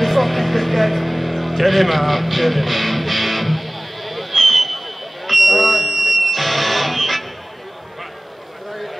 Get him uh, out, get him.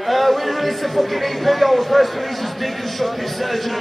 Uh, we released a fucking EP, our first release was Deconstructive Surgery.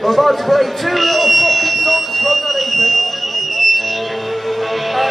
We're about to play two little fucking songs from that EP. Uh,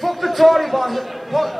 fuck the Tory band,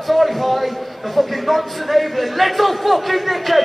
Tory party, the fucking nonsense enabling, little fucking dickhead!